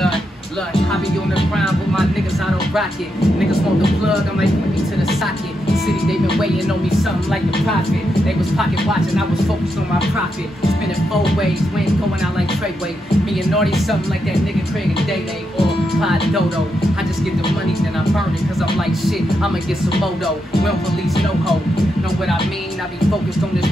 Look, I be on the ground with my niggas out on rocket. Niggas want the plug, I'm like, put me to the socket. City, they been waiting on me something like the prophet. They was pocket watching, I was focused on my profit. Spinning four ways, we ain't going out like Treyway. Me and Naughty, something like that nigga Craig and Day Day or Pod Dodo. I just get the money, then I burn it, cause I'm like shit, I'ma get some moto. We don't police no ho. Know what I mean? I be focused on this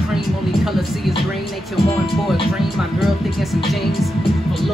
cream, only color see is green. They kill more for a dream. My girl thinking some jeans.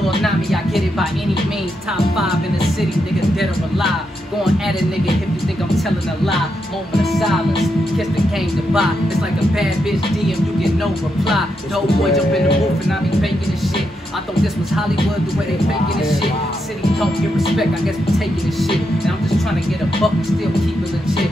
Lil Nami, I get it by any means. Top five in the city, nigga dead or alive. Going at a nigga if you think I'm telling a lie. Moment of silence, kiss the game goodbye. It's like a bad bitch DM, you get no reply. Dope boy jump in the booth and I be faking this shit. I thought this was Hollywood, the way they faking this shit. City talk, get respect, I guess we taking this shit. And I'm just trying to get a buck and still keep it legit.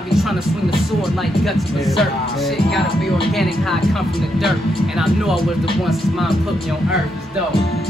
I be trying to swing the sword like Guts Berserk. Shit gotta be organic, how I come from the dirt. And I knew I was the one since mom put me on earth. Dope.